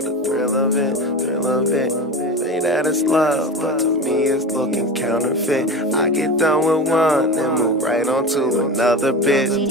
the thrill of it, thrill of it. Say that it's love, but to me it's looking counterfeit. I get done with one and move right on to another bitch.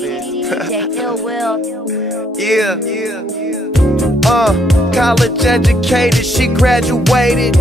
Yeah, yeah. Uh, college educated, she graduated.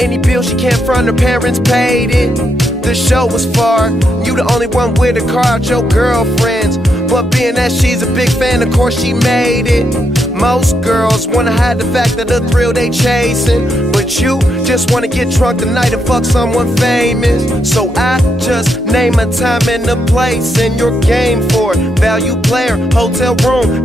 Any bill she can't front, her parents paid it. The show was far, you the only one with a car your girlfriends. But being that she's a big fan, of course she made it. Most girls wanna hide the fact that the thrill they chasing. But you just wanna get drunk tonight and fuck someone famous. So I just name a time and a place and your game for it. Value player, hotel room,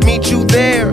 meet you there.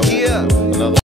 Yeah. We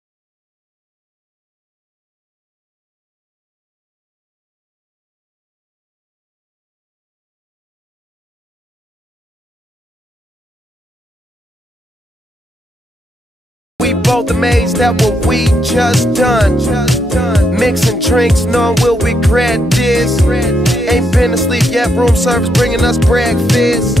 both amazed at what we just done. Just done. Mixing drinks, knowing we'll regret this. Ain't been asleep yet, room service bringing us breakfast.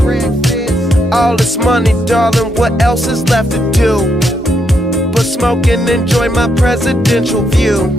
All this money, darling, what else is left to do? But smoke and enjoy my presidential view.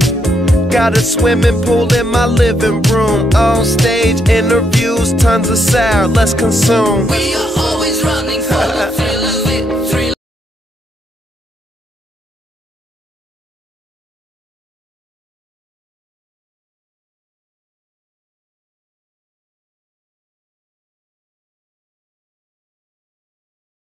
Got a swimming pool in my living room. On stage interviews, tons of sour, let's consume. We are always running for the thrill of it.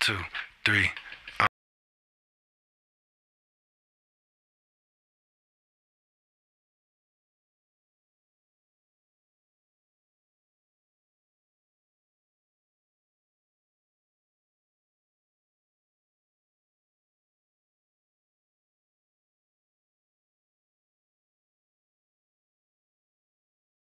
Two, three.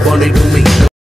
up on it to me.